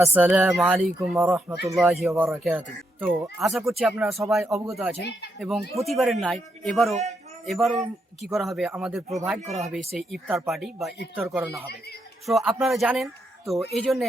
আসসালামু আলাইকুম রহমতুল্লাহ বারাকাত তো আশা করছি আপনারা সবাই অবগত আছেন এবং প্রতিবারের নাই এবারও এবারও কি করা হবে, আমাদের প্রোভাইড করা হবে সেই ইফতার পার্টি বা ইফতার করানো হবে। সো আপনারা জানেন, তো এই জন্যে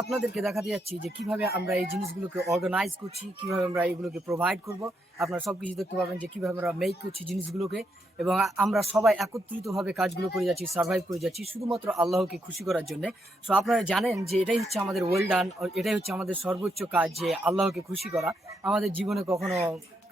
আপনাদেরকে দেখাতে যাচ্ছি যে কীভাবে আমরা এই জিনিসগুলোকে অর্গানাইজ করছি, কীভাবে আমরা এগুলোকে প্রোভাইড করব। আপনারা সব কিছু দেখতে পাবেন যে কীভাবে আমরা মেক করছি জিনিসগুলোকে এবং আমরা সবাই একত্রিতভাবে কাজগুলো করে যাচ্ছি সার্ভাইভ করে যাচ্ছি, শুধুমাত্র আল্লাহকে খুশি করার জন্য। সো আপনারা জানেন যে এটাই হচ্ছে আমাদের ওয়েল ডান এটাই হচ্ছে আমাদের সর্বোচ্চ কাজ যে আল্লাহকে খুশি করা। আমাদের জীবনে কখনো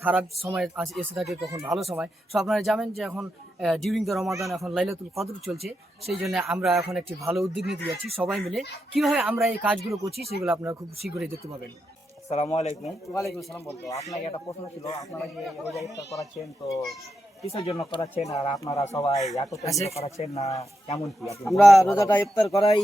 খারাপ সময় এসে থাকে, কখন ভালো সময়। সো আপনারা জানেন যে এখন ডিউরিং দ্য রমাদান এখন লাইলাতুল কদর চলছে। সেই জন্য আমরা এখন একটি ভালো উদ্যোগ নিতে যাচ্ছি সবাই মিলে। কীভাবে আমরা এই কাজগুলো করছি সেগুলো আপনারা খুব শীঘ্রই দেখতে পাবেন। আসসালামু আলাইকুম। ওয়ালাইকুম আসসালাম বলতো আপনাকে একটা প্রশ্ন ছিল আপনারা যে রোজা ইফতার করাচ্ছেন? তো কিসের জন্য করাচ্ছেন? আর আপনারা সবাই একত্রিত করাচ্ছেন না কেমন কি? আমরা রোজাটা ইফতার করাই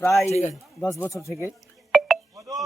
প্রায় দশ বছর থেকে।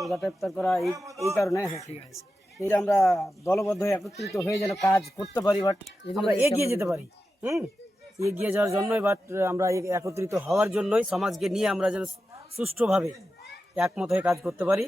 রোজাটা ইফতার করা এই এই কারণে। হ্যাঁ ঠিক আছে। এই আমরা দলবদ্ধ হয়ে একত্রিত হয়ে যেন কাজ করতে পারি বাট আমরা এগিয়ে যেতে পারি। হুম? এগিয়ে যাওয়ার জন্যই বাট আমরা একত্রিত হওয়ার জন্যই সমাজকে নিয়ে আমরা যেন সুষ্ঠুভাবে একমত হয়ে কাজ করতে পারি।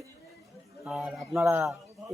আর আপনারা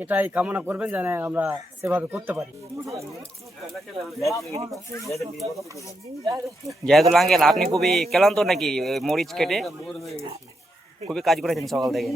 এটাই কামনা করবেন যেন আমরা সেভাবে করতে পারি। জাহেদুল আঙ্কেল আপনি খুবই ক্লান্ত নাকি মরিচ কেটে? খুবই কাজ করেছেন সকাল থেকে।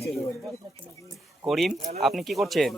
করিম আপনি কি করছেন?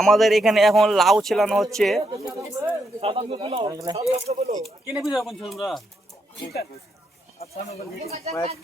আমাদের এখানে এখন লাউ ছেলানো হচ্ছে।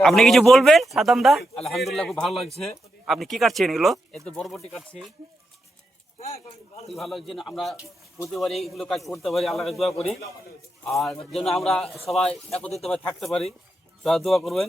আপনি কিছু বলবেন সাদাম দা? আলহামদুলিল্লাহ খুব ভালো লাগছে। আপনি কি কাটছেন এগুলো? এতে বরবটি কাটছি। খুব ভালো লাগছে আমরা প্রতিবারই এগুলো কাজ করতে পারি আল্লাহকে দোয়া করি। আর যেন আমরা সবাই একত্রিতভাবে থাকতে পারি দোয়া করবেন।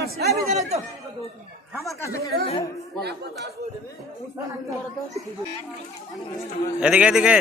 এদিকে এদিকে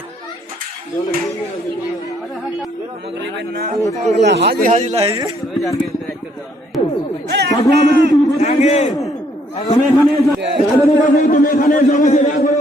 তুমি কোথায় তুমি এখানে। তুমি এখানে এসো আমাকে দেখো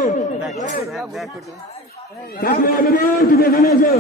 তুমি এখানে এসো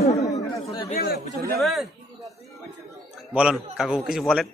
বলেন কাকু কিছু বলেন।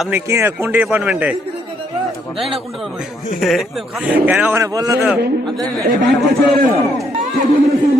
আপনি কি কোন ডিপার্টমেন্টে কেন ওখানে বলল তো এই বাচ্চা ছেলেরা, সেগুলো শুরু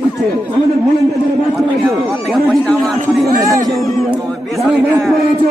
করছে। আমাদের volunteer যারা বাচ্চা আছে, ওরা কি যারা বাদ পড়ে আছে,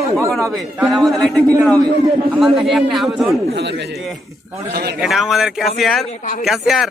এটা আমাদের ক্যাশিয়ার ক্যাশিয়ার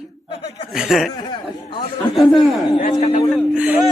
আপনারা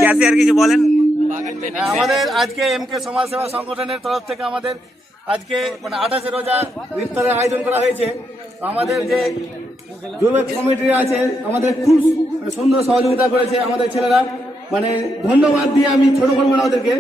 ক্যাশিয়ার কিছু বলেন আমাদের আজকে এমকে সমাজসেবা সংগঠনের তরফ থেকে আমাদের আজকে মানে আঠাশে রোজা ইফতারের আয়োজন করা হয়েছে। আমাদের যে যুবক কমিটি আছে, আমাদের খুব মানে সুন্দর সহযোগিতা করেছে আমাদের ছেলেরা। মানে ধন্যবাদ দিয়ে আমি ছোট করব না ওদেরকে।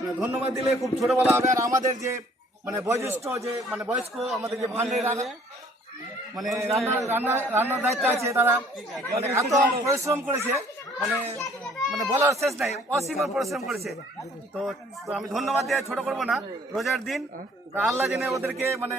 মানে ধন্যবাদ দিলে খুব ছোট বলা হবে। আর আমাদের যে মানে বয়োজ্যেষ্ঠ যে মানে বয়স্ক আমাদের যে ভান্ডের মানে রান্না রান্না রান্নার দায়িত্ব আছে তারা। মানে এত পরিশ্রম করেছে। মানে মানে বলার শেষ নাই অসীম পরিশ্রম করেছে। তো তো আমি ধন্যবাদ দিয়ে ছোট করব না। রোজার দিন আল্লাহ জেনে ওদেরকে মানে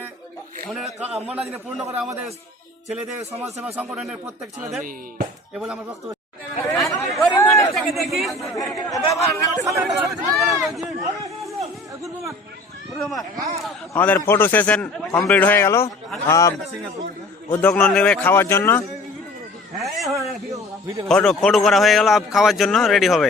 মনে মনে জেনে পূর্ণ করে আমাদের ছেলেদের সমাজসেবা সংগঠনের প্রত্যেক ছেলেদের। এ বলে আমার বক্তব্য। আমাদের ফটো সেশন কমপ্লিট হয়ে গেল। উদ্যোগ নেবে খাওয়ার জন্য। ফটো ফটো করা হয়ে গেল খাওয়ার জন্য রেডি হবে।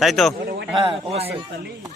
তাই তো? হ্যাঁ অবশ্যই।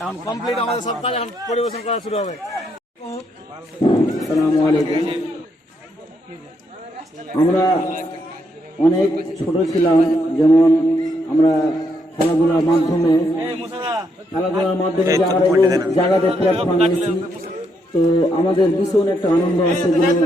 এখন কমপ্লিট আমাদের সব কাজ এখন পরিবেশন করা শুরু হবে। আসসালামু আলাইকুম। আমরা অনেক ছোট ছিলাম যেমন আমরা খেলাধুলার মাধ্যমে খেলাধুলার মাধ্যমে জায়গাতে প্ল্যাটফর্ম নিয়েছি তো আমাদের ভীষণ একটা আনন্দ আছে যেন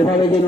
এভাবে যেন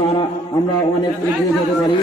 আমরা অনেক এগিয়ে যেতে পারি।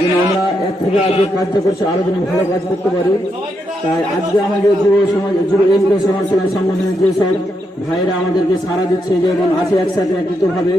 যেন আমরা এর থেকে আগে কাজটা করছি আরও যেন ভালো কাজ করতে পারি। তাই আজকে আমাদের যুব সমাজ, যুব এমকে সমাজ সেবা সংগঠনের যেসব ভাইরা আমাদেরকে সারা দিচ্ছে যেমন আছে একসাথে একত্রিতভাবে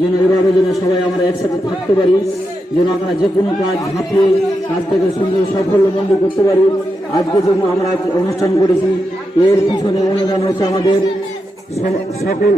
যেন এভাবে যেন সবাই আমরা একসাথে থাকতে পারি, যেন আমরা যে কোনো কাজ ঝাঁপিয়ে কাজটাকে সুন্দর সাফল্যমণ্ড করতে পারি। আজকে যেমন আমরা অনুষ্ঠান করেছি, এর পিছনে অনুদান হচ্ছে আমাদের সকল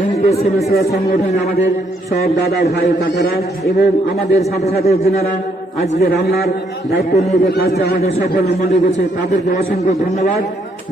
এমপি সেবা সংগঠন আমাদের সব দাদা ভাই কাকারা এবং আমাদের সাথে সাথে যেনারা আজকে রান্নার দায়িত্ব নিয়ে যে কাজটা আমাদের সফল মনে করছে, তাদেরকে অসংখ্য ধন্যবাদ।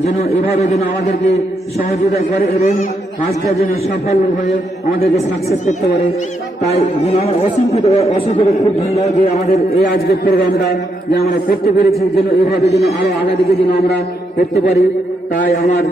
যেন এভাবে যেন আমাদেরকে সহযোগিতা করে এবং কাজটা যেন সফল হয়ে আমাদেরকে সাকসেস করতে পারে। তাই যেন আমার অসংখ্য অসংখ্য খুব ধন্যবাদ যে আমাদের এই আজকের প্রোগ্রামটা যে আমরা করতে পেরেছি, যেন এভাবে যেন আরও আগা দিকে যেন আমরা করতে পারি। তাই আমার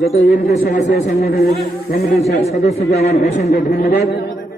যত এমপি সমাজসেবা সংগঠনের কমিটির সদস্যকে আমার অসংখ্য ধন্যবাদ।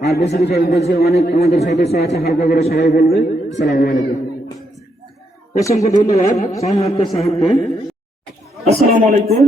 আর বেশি কিছু আমি বলছি, অনেক আমাদের সদস্য আছে, হালকা করে সবাই বলবে। সালাম আলাইকুম। অসংখ্য ধন্যবাদ সংহত্য সাহেবকে। আসসালামু আলাইকুম।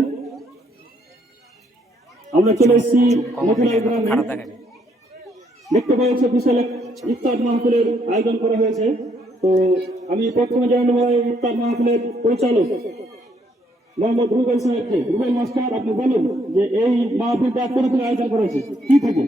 আমরা চলে এসেছি দেখতে পাওয়া যাচ্ছে বিশাল ইফতার মাহফিলের আয়োজন করা হয়েছে। তো আমি প্রথমে জানাব ইফতার মাহফিলের পরিচালক। মোহাম্মদ রুবেল সাহেবকে রুবেল মাস্টার আপনি বলুন যে এই মাহফিলটা থেকে আয়োজন করা হয়েছে। কি থেকে?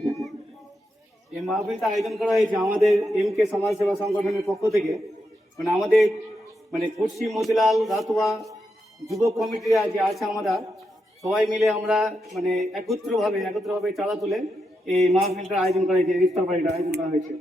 এই মাহফিলটা আয়োজন করা হয়েছে আমাদের এম কে সমাজ সেবা সংগঠনের পক্ষ থেকে। মানে আমাদের মানে কুর্সি মতিলাল রাতুয়া যুব কমিটিরা যে আছে আমরা সবাই মিলে আমরা মানে একত্রভাবে একত্রভাবে চালা তুলে এই মাহফিলটা আয়োজন করা হয়েছে ইফতার পার্টিটা আয়োজন করা হয়েছে।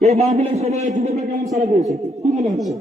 এই মাহফিলের সবাই যুবকরা কেমন সারা দিয়েছে? কি মনে হচ্ছে?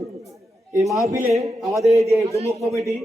এই মাহফিলে আমাদের এই যে যুব কমিটি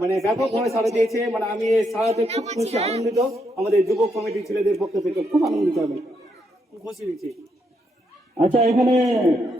মানে ব্যাপকভাবে সাড়া দিয়েছে মানে আমি এই সাড়াতে খুব খুশি আনন্দিত। আমাদের যুব কমিটির ছেলেদের পক্ষ থেকে খুব আনন্দিত আমি খুব খুশি হয়েছি। আচ্ছা এখানে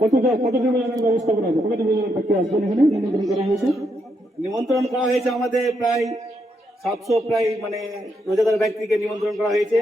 কত কত জনের ব্যবস্থা করা হয়েছে? কত জনের ব্যক্তি আসবেন এখানে? নিমন্ত্রণ করা হয়েছে? নিমন্ত্রণ করা হয়েছে আমাদের প্রায় সাতশো প্রায় মানে রোজাদার ব্যক্তিকে নিমন্ত্রণ করা হয়েছে।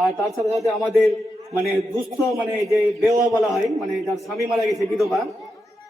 আর তার সাথে সাথে আমাদের মানে দুস্থ মানে যে বেওয়া বলা হয় মানে যার স্বামী মারা গেছে বিধবা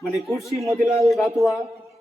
মানে কুর্সি মতিলাল রাতুয়া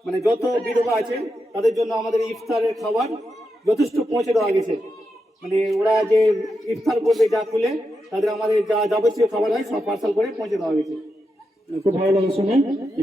মানে যত বিধবা আছে তাদের জন্য আমাদের ইফতারের খাবার যথেষ্ট পৌঁছে দেওয়া গেছে। মানে ওরা যে ইফতার করবে যা খুলে তাদের আমাদের যা যাবতীয় খাবার হয় সব পার্সেল করে পৌঁছে দেওয়া গেছে খুব ভালো লাগে শুনে।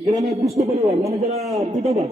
গ্রামের দুষ্ট পরিবার মানে যারা বিধবা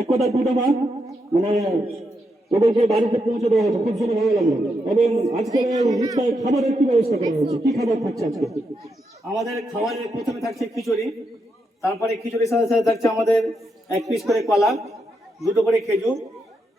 এক কথা বিধবা মানে ওদেরকে বাড়িতে পৌঁছে দেওয়া হয়েছে খুব শুনে ভালো লাগল। এবং আজকের ইফতার খাবারের কি ব্যবস্থা করা হয়েছে? কি খাবার থাকছে আজকে? আমাদের খাবারের প্রথমে থাকছে খিচুড়ি। তারপরে খিচুড়ির সাথে সাথে থাকছে আমাদের এক পিস করে কলা দুটো করে খেজুর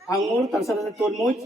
আঙুর তার সাথে সাথে তরমুজ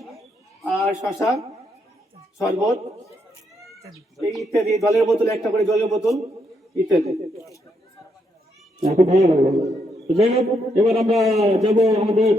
আর শশা শরবত এই ইত্যাদি জলের বোতল একটা করে জলের বোতল ইত্যাদি। হ্যাঁ, ভালো যাই হোক এবার আমরা যাব আমাদের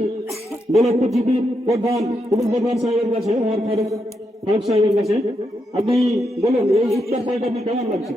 দৌলতপুর জিপি প্রধান পুলিশ প্রধান সাহেবের কাছে আমার ফারুক ফারুক সাহেবের কাছে। আপনি বলুন এই ইফতার পার্টি আপনি কেমন লাগছে?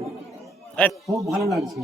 খুব ভালো লাগছে।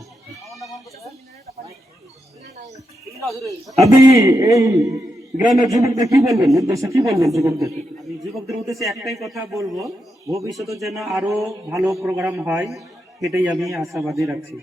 আপনি এই গ্রামের যুবকদের কি বলবেন? উদ্দেশ্যে কি বলবেন যুবকদের? আমি যুবকদের উদ্দেশ্যে একটাই কথা বলব ভবিষ্যতে যেন আরও ভালো প্রোগ্রাম হয় এটাই আমি আশাবাদী রাখছি।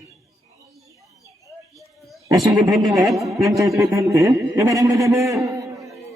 অসংখ্য ধন্যবাদ পঞ্চায়েত প্রধানকে। এবার আমরা যাব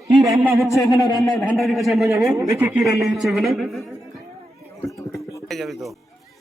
কি রান্না হচ্ছে এখানে? রান্নার ভান্ডারের কাছে আমরা যাব। দেখি কি রান্না হচ্ছে এখানে। তো।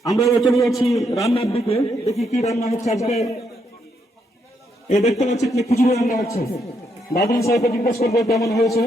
আমরা চলে যাচ্ছি রান্নার দিকে। দেখি কি রান্না হচ্ছে আজকে। এই দেখতে পাচ্ছি কি খিচুড়ি রান্না হচ্ছে বাদল সাহেবকে জিজ্ঞেস করব কেমন হয়েছে।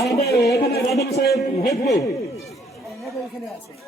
আমাদের সাহেব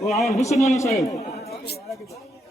ও সাহেব।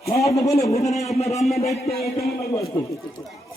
হ্যাঁ আপনি বলুন আপনার দায়িত্ব কেমন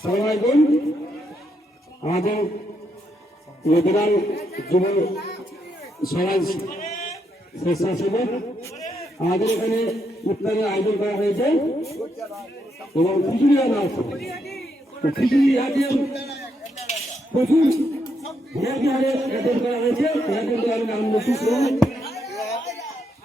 সালামালাইকুম। আমাদের সমাজ স্বেচ্ছাসেবক আমাদের এখানে ইফতারের আয়োজন করা হয়েছে এবং খিচুড়ি আনা আছে তো খিচুড়ি আজকে প্রচুর হারে অ্যাটেন্ড করা হয়েছে। কিন্তু আমি নাম নোটিশ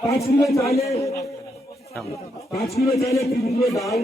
পাঁচ কিলো চাইলে পাঁচ কিলো চাইলে তিন কিলো ডাল।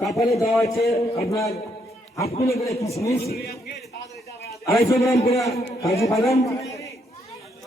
তারপরে দেওয়া আছে আপনার হাফ কিলো করে কিশমিশ, আড়াইশো গ্রাম করে কাজু বাদাম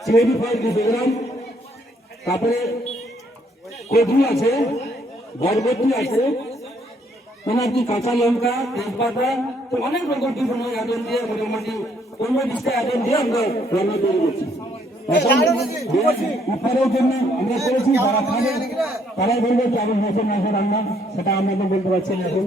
চিনি ফল দুশো গ্রাম। তারপরে কদু আছে বরবটি আছে তোমার কি কাঁচা লঙ্কা তেজপাতা তো অনেক রকম বিভিন্ন আইটেম দিয়ে মোটামুটি পনেরো বিশটা আইটেম দিয়ে আমরা রান্না তৈরি করছি। জন্য আমরা করেছি যারা খাবে তারাই বলবে কেমন হয়েছে না হয়েছে রান্না সেটা আমরা তো বলতে পারছি না এখন।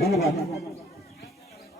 ধন্যবাদ।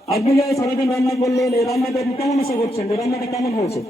আপনি যে সারাদিন রান্না করলেন এই রান্নাটা আপনি কেমন আশা করছেন? এই রান্নাটা কেমন হয়েছে?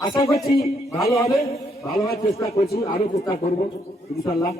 আশা করছি ভালো হবে। ভালো হওয়ার চেষ্টা করছি আরও চেষ্টা করব ইনশাল্লাহ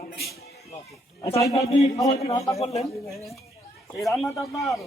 আচ্ছা আপনি খাবার রান্না করলেন? এই রান্নাটা আপনার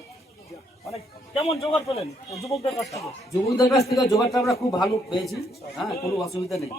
মানে কেমন জোগাড় পেলেন যুবকদের কাছ থেকে? যুবকদের কাছ থেকে জোগাড়টা আমরা খুব ভালো পেয়েছি। হ্যাঁ কোনো অসুবিধা নেই।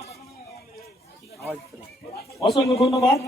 অসংখ্য ধন্যবাদ।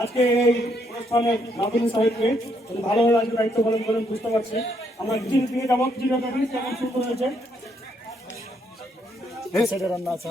আজকে এই অনুষ্ঠানে নাবিন সাহেবকে ভালোভাবে আজকে দায়িত্ব পালন করেন বুঝতে পারছি আমরা দেখেন কেমন সুন্দর আছে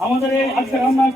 আমাদের। এই আজকে রান্না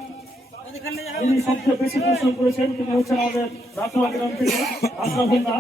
যিনি সবচেয়ে বেশি পরিশ্রম করেছেন, তিনি হচ্ছেন আমাদের রাসুয়া গ্রাম থেকে আশরাফুল্লাহ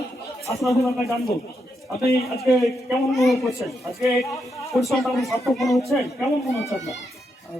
আশরাফুল্লাহকে জানব। আপনি আজকে কেমন অনুভব করছেন? আজকে পরিশ্রমটা আপনি সার্থক মনে হচ্ছে? কেমন মনে হচ্ছে আপনার?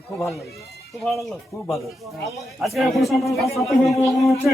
খুব ভালো লাগে খুব ভালো লাগল খুব ভালো। আজকে পরিশ্রমটা আপনার সার্থক মনে হচ্ছে?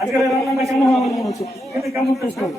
আজকে রান্নাটা কেমন হবে মনে হচ্ছে? খেতে কেমন টেস্ট হবে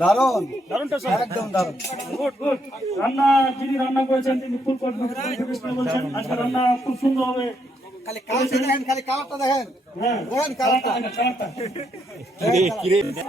দারুণ। দারুণ টেস্ট একদম দারুণ। গুড গুড রান্না যিনি রান্না করেছেন তিনি ফুল বলছেন আজকে রান্না খুব সুন্দর হবে। খালি কালারটা দেখেন খালি কালারটা দেখেন। হ্যাঁ দেখেন কালারটা। কালারটা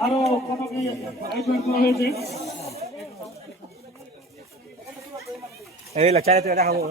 আরও কত কি আয়োজন হয়েছে? এই চাই তো দেখাবো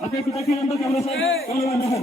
আপনি একটু দেখে নেন তো ক্যামেরা সাইড ক্যামেরা দেখেন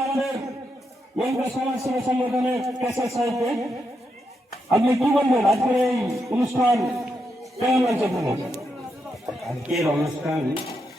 আমাদের মহিলা সমাজসেবা সংগঠনের পেশা সাহেবকে আপনি কি বলবেন আজকের এই অনুষ্ঠান কেমন লাগছে আজকের অনুষ্ঠান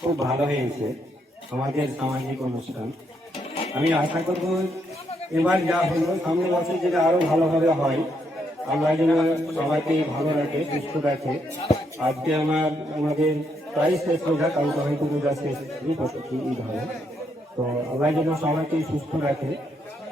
খুব ভালো হয়েছে। আমাদের সামাজিক অনুষ্ঠান। আমি আশা করব এবার যা হলো, সামনের বছর যেটা আরও ভালোভাবে হয়, আমরা যেন সবাইকে ভালো রাখে, সুস্থ রাখে। আজকে আমার, আমাদের প্রায় শেষ রোজা কালকে হয়তো রোজা শেষ ঈদ হবে তো আমরা যেন সবাইকে সুস্থ রাখে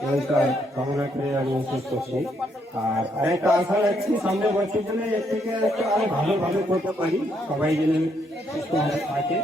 এইটা কামনা করে আমি শেষ করছি। আর আরেকটা আশা রাখছি সামনের বছর এর থেকে একটু আরও ভালোভাবে করতে পারি। সবাই যেন সুস্থভাবে থাকে।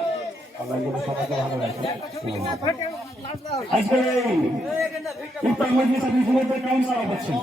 আমরা যেন সবাইকে ভালো রাখি। আজকে ইফতার মজলিস কেমন পাচ্ছেন?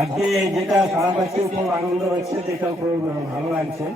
আজকে যেটা সারা পাচ্ছি, খুব আনন্দ হচ্ছে, যেটা খুব ভালো লাগছে।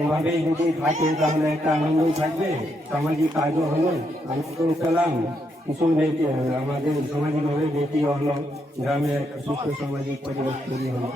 এভাবেই যদি থাকে, তাহলে একটা আনন্দ থাকবে। সামাজিক কাজও হলো, আনন্দ পেলাম। কিছু ব্যক্তি আমাদের সামাজিকভাবে ব্যক্তি হলো গ্রামে একটা সুস্থ সামাজিক পরিবেশ তৈরি হলো।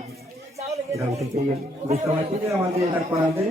গ্রাম থেকে বুঝতে পারছি যে আমাদের এটা করাতে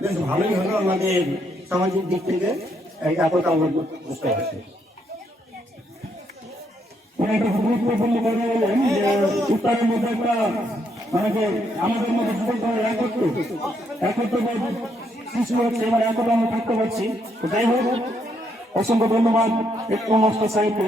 বেশ ভালোই হলো আমাদের সামাজিক দিক থেকে এই আমরা বুঝতে পারছি। যে ইফতারের মধ্যে একটা মানে আমাদের মধ্যে একত্র হচ্ছে, এবার আমরা থাকতে পারছি। যাই হোক অসংখ্য ধন্যবাদ একটু মাস্টার সাহেবকে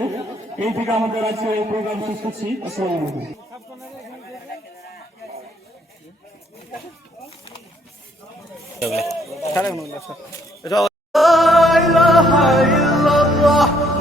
এই থেকে আমাদের আজকে এই প্রোগ্রাম শেষ করছি আসসালামু আলাইকুম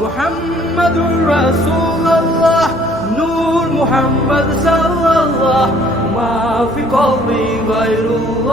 محمد رسول الله نور محمد صلى الله ما في قلبي غير الله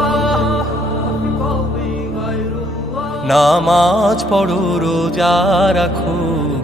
নামাজ পড়ো, রোজা রাখো,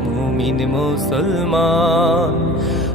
মুমিন মুসলমান।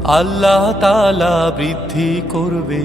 আল্লাহ তালা বৃদ্ধি করবে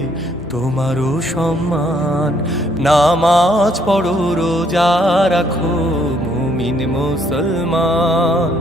তোমারও সম্মান। নামাজ পড়ো, রোজা রাখো, মুমিন মুসলমান।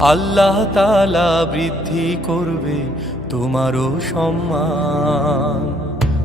আল্লাহ তালা বৃদ্ধি করবে তোমারও সম্মান।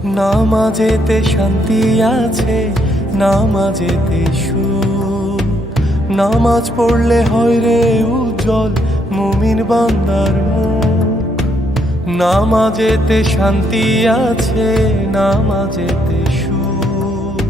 নামাজেতে শান্তি আছে, নামাজেতে সুর নামাজ পড়লে হয় রে উজ্জ্বল মুমিন বান্দার মুখ নামাজেতে শান্তি আছে, নামাজেতে সুর।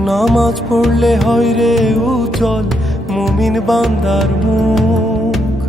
নামাজ পড়লে হয় রে উজ্জ্বল মুমিন বান্দার মুখ।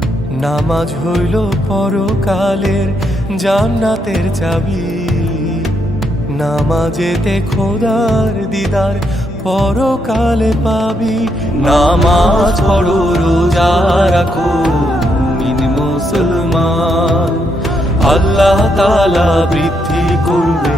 নামাজ হইল পরকালের জান্নাতের চাবি। নামাজেতে খোদার দিদার পরকালে পাবি। নামাজ পড়ো, রোজা রাখো, মুমিন মুসলমান। আল্লাহ তালা বৃদ্ধি করবে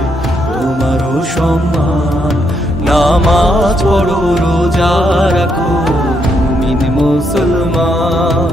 তোমারও সম্মান। নামাজ পড়ো, রোজা রাখো, মুমিন মুসলমান।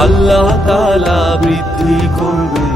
আল্লাহ তালা বৃদ্ধি করবে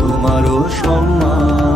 তোমারও সম্মান।